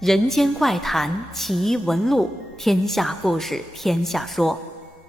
人间怪谈奇闻录，天下故事天下说，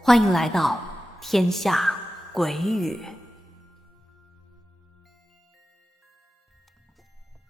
欢迎来到天下鬼语。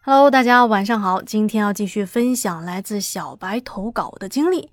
Hello，大家晚上好，今天要继续分享来自小白投稿的经历。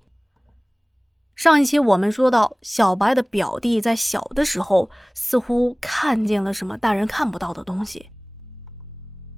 上一期我们说到，小白的表弟在小的时候似乎看见了什么大人看不到的东西。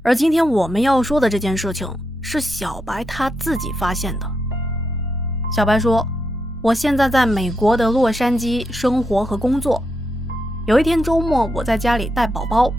而今天我们要说的这件事情是小白他自己发现的。小白说：“我现在在美国的洛杉矶生活和工作。有一天周末，我在家里带宝宝。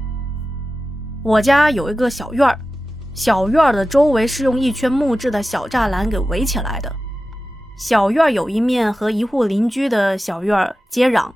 我家有一个小院儿，小院儿的周围是用一圈木质的小栅栏给围起来的。小院儿有一面和一户邻居的小院儿接壤，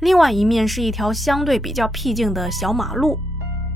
另外一面是一条相对比较僻静的小马路。”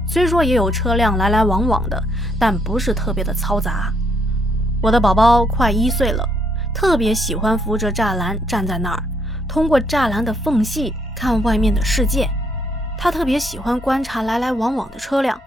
虽说也有车辆来来往往的，但不是特别的嘈杂。我的宝宝快一岁了，特别喜欢扶着栅栏站在那儿，通过栅栏的缝隙看外面的世界。他特别喜欢观察来来往往的车辆，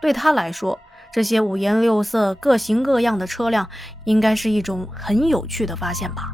对他来说，这些五颜六色、各型各样的车辆应该是一种很有趣的发现吧。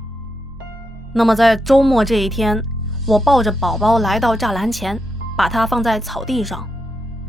那么在周末这一天，我抱着宝宝来到栅栏前，把它放在草地上。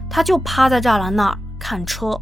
他就趴在栅栏那儿看车，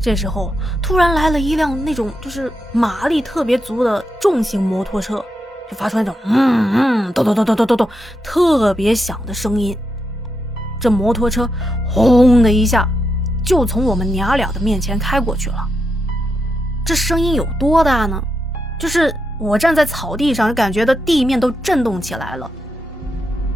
这时候突然来了一辆那种就是马力特别足的重型摩托车，就发出那种嗯嗯咚咚咚咚咚咚咚特别响的声音。这摩托车轰的一下就从我们娘俩的面前开过去了。这声音有多大呢？就是我站在草地上，感觉的地面都震动起来了。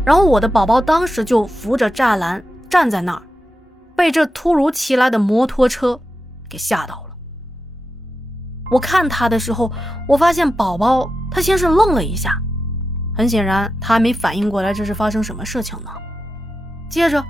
然后我的宝宝当时就扶着栅栏。站在那儿，被这突如其来的摩托车给吓到了。我看他的时候，我发现宝宝他先是愣了一下，很显然他还没反应过来这是发生什么事情呢。接着，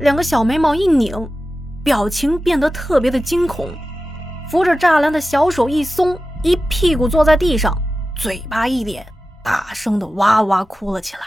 两个小眉毛一拧，表情变得特别的惊恐，扶着栅栏的小手一松，一屁股坐在地上，嘴巴一咧，大声的哇哇哭了起来。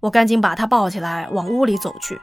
我赶紧把他抱起来，往屋里走去。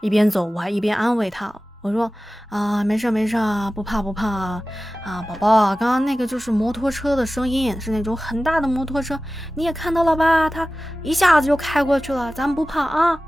一边走，我还一边安慰他。我说：“啊，没事没事啊，不怕不怕啊，啊，宝宝啊，刚刚那个就是摩托车的声音，是那种很大的摩托车，你也看到了吧？他一下子就开过去了，咱们不怕啊。”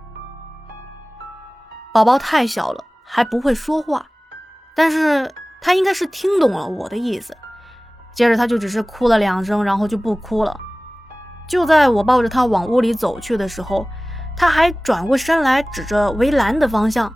宝宝太小了，还不会说话，但是他应该是听懂了我的意思。接着他就只是哭了两声，然后就不哭了。就在我抱着他往屋里走去的时候。他还转过身来，指着围栏的方向，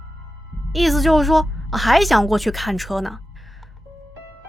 意思就是说还想过去看车呢。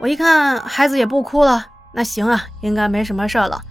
我一看孩子也不哭了，那行啊，应该没什么事了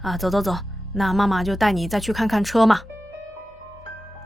啊。走走走，那妈妈就带你再去看看车嘛。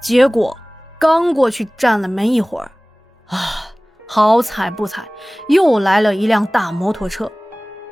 结果刚过去站了没一会儿，啊，好彩不彩，又来了一辆大摩托车，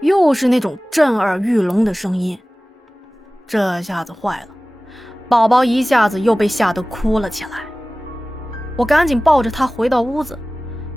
又是那种震耳欲聋的声音。这下子坏了。宝宝一下子又被吓得哭了起来，我赶紧抱着他回到屋子，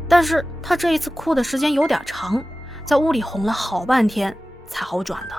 但是他这一次哭的时间有点长，在屋里哄了好半天才好转的。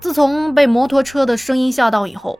自从被摩托车的声音吓到以后，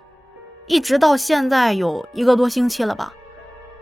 一直到现在有一个多星期了吧，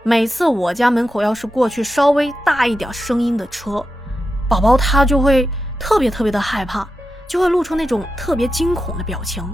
每次我家门口要是过去稍微大一点声音的车，宝宝他就会特别特别的害怕，就会露出那种特别惊恐的表情。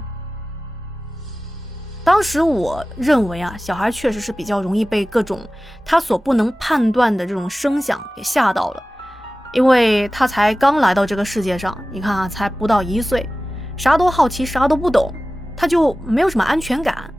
当时我认为啊，小孩确实是比较容易被各种他所不能判断的这种声响给吓到了，因为他才刚来到这个世界上，你看啊，才不到一岁，啥都好奇，啥都不懂，他就没有什么安全感。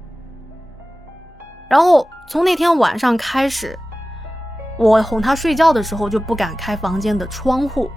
然后从那天晚上开始，我哄他睡觉的时候就不敢开房间的窗户，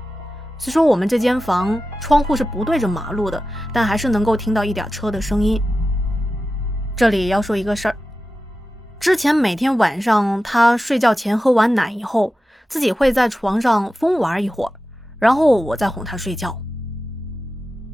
虽说我们这间房窗户是不对着马路的，但还是能够听到一点车的声音。这里要说一个事儿，之前每天晚上他睡觉前喝完奶以后，自己会在床上疯玩一会儿，然后我再哄他睡觉。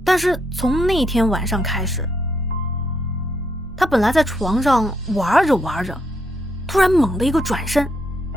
但是从那天晚上开始，他本来在床上玩着玩着，突然猛地一个转身，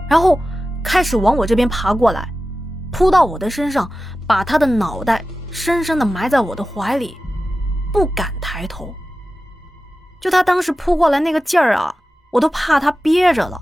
然后开始往我这边爬过来，扑到我的身上，把他的脑袋深深的埋在我的怀里，不敢抬头。就他当时扑过来那个劲儿啊，我都怕他憋着了，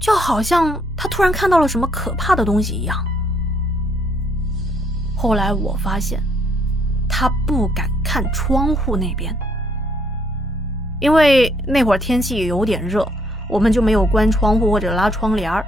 就好像他突然看到了什么可怕的东西一样。后来我发现，他不敢看窗户那边，因为那会儿天气有点热，我们就没有关窗户或者拉窗帘儿。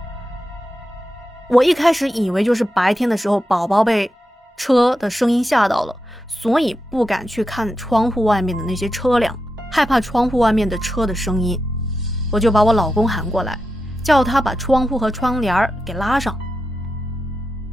我一开始以为就是白天的时候宝宝被车的声音吓到了，所以不敢去看窗户外面的那些车辆，害怕窗户外面的车的声音。我就把我老公喊过来，叫他把窗户和窗帘给拉上。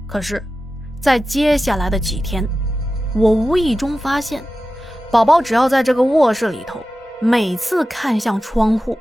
可是，在接下来的几天，我无意中发现，宝宝只要在这个卧室里头，每次看向窗户，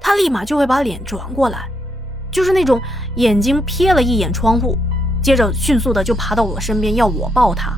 他立马就会把脸转过来。就是那种眼睛瞥了一眼窗户，接着迅速的就爬到我身边要我抱他。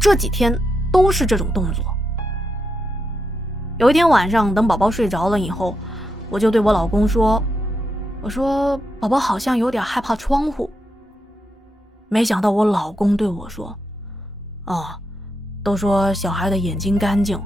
这几天都是这种动作。有一天晚上，等宝宝睡着了以后，我就对我老公说：“我说宝宝好像有点害怕窗户。”没想到我老公对我说：“哦，都说小孩的眼睛干净，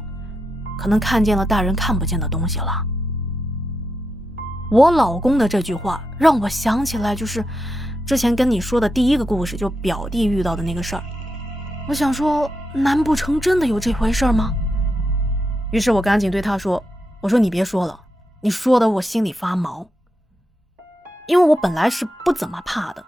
可能看见了大人看不见的东西了。”我老公的这句话让我想起来，就是之前跟你说的第一个故事，就表弟遇到的那个事儿。我想说，难不成真的有这回事吗？于是我赶紧对他说：“我说你别说了，你说的我心里发毛。因为我本来是不怎么怕的，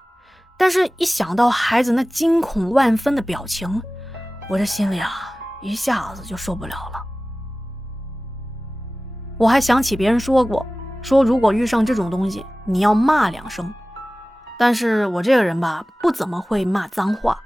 但是一想到孩子那惊恐万分的表情，我这心里啊一下子就受不了了。我还想起别人说过。”说如果遇上这种东西，你要骂两声。但是我这个人吧，不怎么会骂脏话。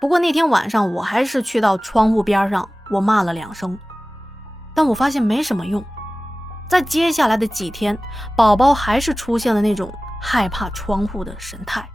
不过那天晚上，我还是去到窗户边上，我骂了两声。但我发现没什么用。在接下来的几天，宝宝还是出现了那种害怕窗户的神态。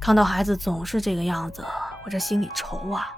看到孩子总是这个样子，我这心里愁啊。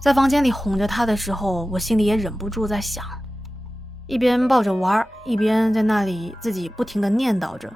在房间里哄着他的时候，我心里也忍不住在想。一边抱着玩，一边在那里自己不停的念叨着：“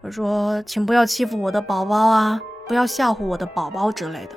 我说，请不要欺负我的宝宝啊，不要吓唬我的宝宝之类的。”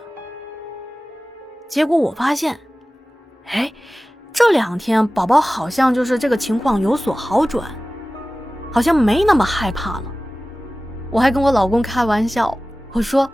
结果我发现，哎，这两天宝宝好像就是这个情况有所好转，好像没那么害怕了。我还跟我老公开玩笑，我说：“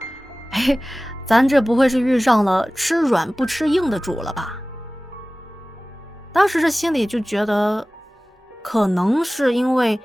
哎，咱这不会是遇上了吃软不吃硬的主了吧？”当时这心里就觉得，可能是因为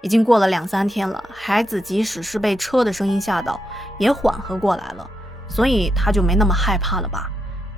已经过了两三天了，孩子即使是被车的声音吓到，也缓和过来了，所以他就没那么害怕了吧，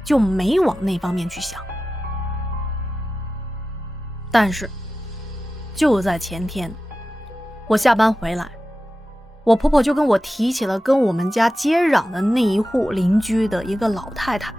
就没往那方面去想。但是就在前天，我下班回来，我婆婆就跟我提起了跟我们家接壤的那一户邻居的一个老太太。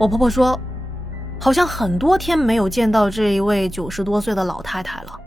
我婆婆说。好像很多天没有见到这一位九十多岁的老太太了。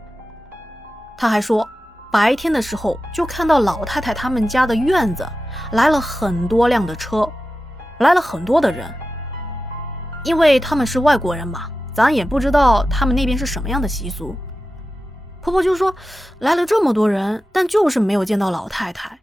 他还说，白天的时候就看到老太太他们家的院子来了很多辆的车，来了很多的人。因为他们是外国人嘛，咱也不知道他们那边是什么样的习俗。婆婆就说，来了这么多人，但就是没有见到老太太。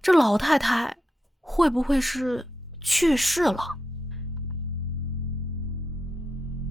这老太太会不会是去世了？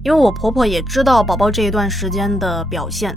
因为我婆婆也知道宝宝这一段时间的表现，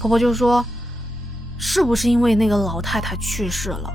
婆婆就说：“是不是因为那个老太太去世了，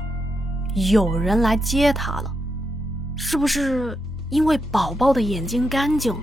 有人来接她了？是不是因为宝宝的眼睛干净，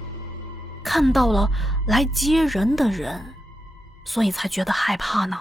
看到了来接人的人，所以才觉得害怕呢？”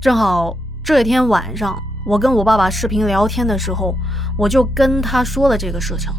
正好这天晚上，我跟我爸爸视频聊天的时候，我就跟他说了这个事情。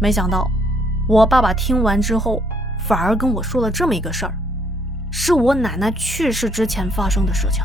没想到，我爸爸听完之后，反而跟我说了这么一个事儿，是我奶奶去世之前发生的事情。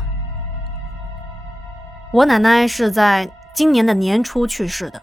我奶奶是在今年的年初去世的，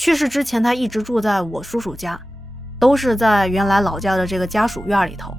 去世之前他一直住在我叔叔家，都是在原来老家的这个家属院里头。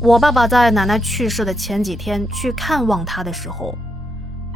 我爸爸在奶奶去世的前几天去看望她的时候，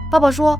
爸爸说，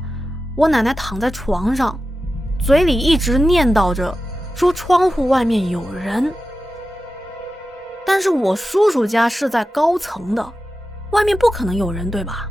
我奶奶躺在床上。嘴里一直念叨着，说窗户外面有人。但是我叔叔家是在高层的，外面不可能有人，对吧？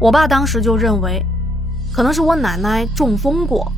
我爸当时就认为，可能是我奶奶中风过，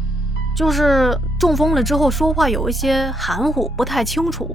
就是中风了之后说话有一些含糊，不太清楚，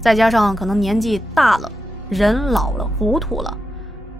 再加上可能年纪大了，人老了，糊涂了，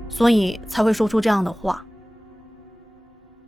所以才会说出这样的话。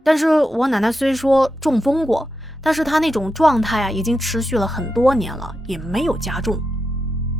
但是我奶奶虽说中风过，但是她那种状态啊，已经持续了很多年了，也没有加重。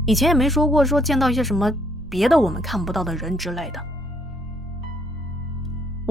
以前也没说过说见到一些什么别的我们看不到的人之类的。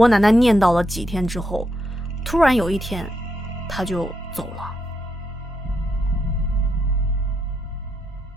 我奶奶念叨了几天之后，突然有一天，她就走了。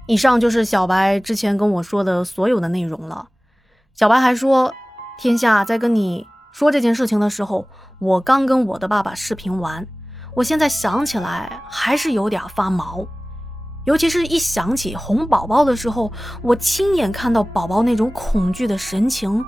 以上就是小白之前跟我说的所有的内容了。小白还说，天下在跟你说这件事情的时候。我刚跟我的爸爸视频完，我现在想起来还是有点发毛，尤其是一想起哄宝宝的时候，我亲眼看到宝宝那种恐惧的神情，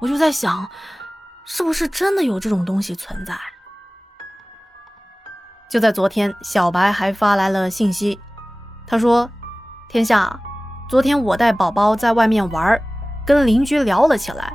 我就在想，是不是真的有这种东西存在？就在昨天，小白还发来了信息，他说：“天下，昨天我带宝宝在外面玩，跟邻居聊了起来。”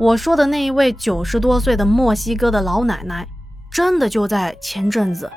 我说的那一位九十多岁的墨西哥的老奶奶，真的就在前阵子，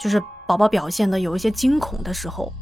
就是宝宝表现的有一些惊恐的时候，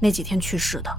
那几天去世的。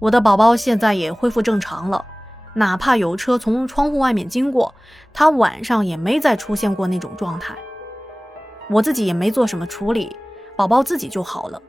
我的宝宝现在也恢复正常了，哪怕有车从窗户外面经过，他晚上也没再出现过那种状态。我自己也没做什么处理，宝宝自己就好了。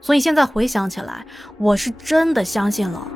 所以现在回想起来，我是真的相信了，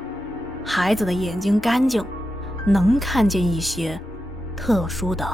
孩子的眼睛干净。能看见一些特殊的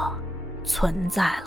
存在了。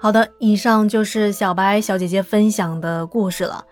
好的，以上就是小白小姐姐分享的故事了。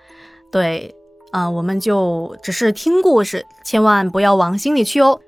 对，啊，我们就只是听故事，千万不要往心里去哦。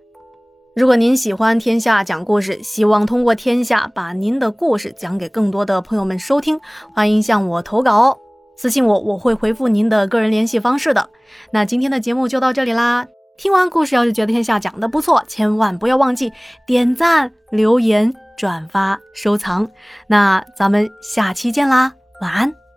如果您喜欢天下讲故事，希望通过天下把您的故事讲给更多的朋友们收听，欢迎向我投稿哦。私信我，我会回复您的个人联系方式的。那今天的节目就到这里啦。听完故事，要是觉得天下讲的不错，千万不要忘记点赞、留言、转发、收藏。那咱们下期见啦，晚安。